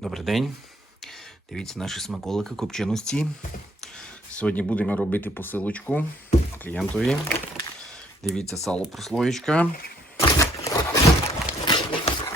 Добрий день. Дивіться наші смаколики копченості. Сьогодні будемо робити посилочку клієнтові. Дивіться сало прослоєчка.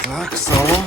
Так, сало.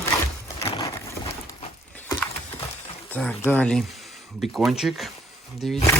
Так, далі бікончик. Дивіться.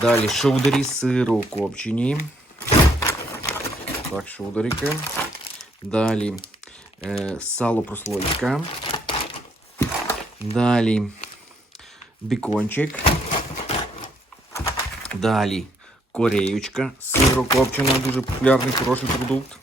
Далі шоудері сиро копчені. Так, шоудерики. Далі сало прослоєчка. Далі бікончик. Далі кореючка сирокопчена, дуже популярний хороший продукт.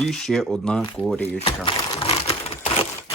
І ще одна кореючка.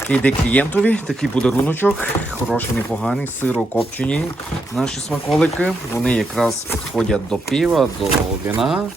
Йде клієнтові, такий подаруночок, хороший, непоганий, сирокопчені наші смаколики. Вони якраз підходять до пива, до вина.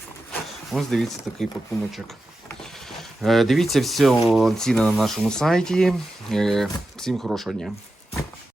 Ось дивіться такий пакуночок. Е, Дивіться всі ціни на нашому сайті. Е, Всім хорошого дня.